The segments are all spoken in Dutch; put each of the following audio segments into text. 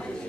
Yeah.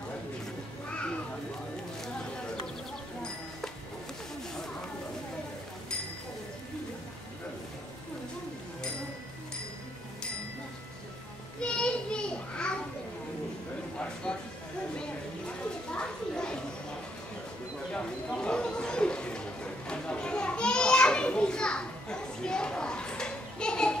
Thank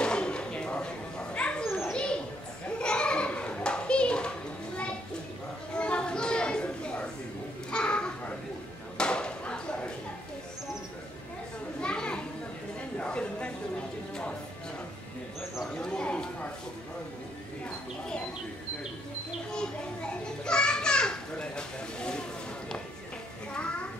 you.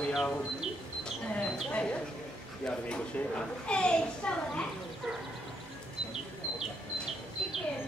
voor jou. Ja, de winkel zeker. Hé, stel hè? Ik ben.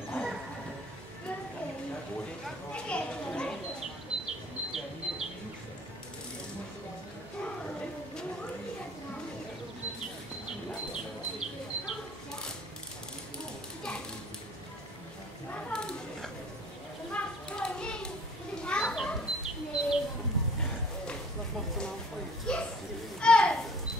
Ik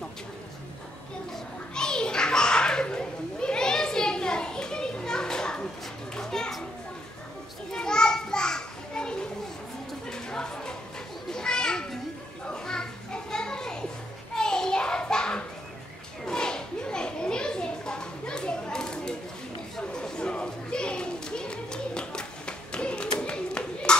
Non.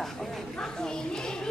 Okay.